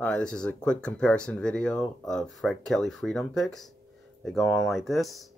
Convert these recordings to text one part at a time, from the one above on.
Alright, this is a quick comparison video of Fred Kelly Freedom picks. They go on like this.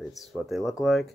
It's what they look like.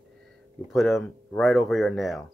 You put them right over your nail.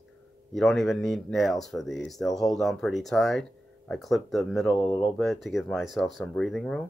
You don't even need nails for these. They'll hold on pretty tight. I clipped the middle a little bit to give myself some breathing room.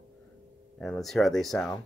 And let's hear how they sound.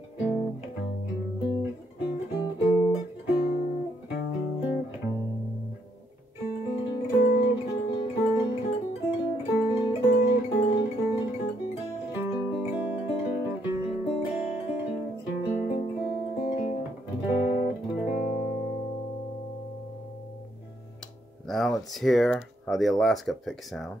Let's hear how the Alaska picks sound.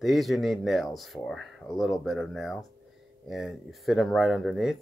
These you need nails for, a little bit of nails, and you fit them right underneath,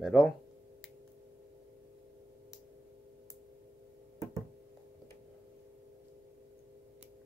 middle,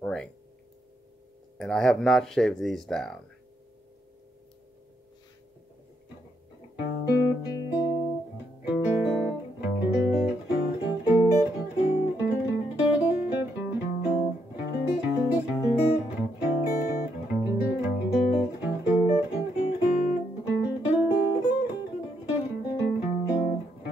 ring. And I have not shaved these down. thank you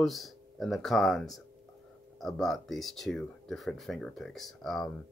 pros and the cons about these two different finger picks. Um,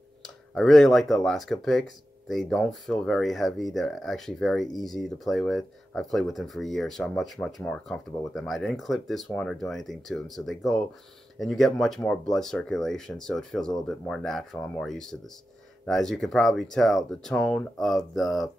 I really like the Alaska picks. They don't feel very heavy. They're actually very easy to play with. I've played with them for years, so I'm much, much more comfortable with them. I didn't clip this one or do anything to them, so they go, and you get much more blood circulation, so it feels a little bit more natural. I'm more used to this. Now, as you can probably tell, the tone of the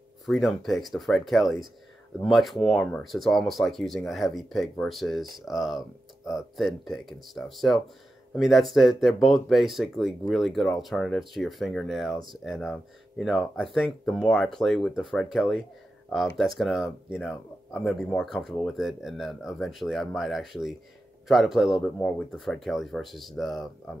Freedom picks, the Fred Kellys, much warmer. So it's almost like using a heavy pick versus um, a thin pick and stuff. So, I mean, that's the, they're both basically really good alternatives to your fingernails. And, um, you know, I think the more I play with the Fred Kelly, uh, that's going to, you know, I'm going to be more comfortable with it. And then eventually I might actually try to play a little bit more with the Fred Kellys versus the um,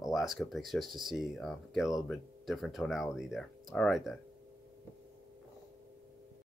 Alaska picks just to see, uh, get a little bit different tonality there. All right, then.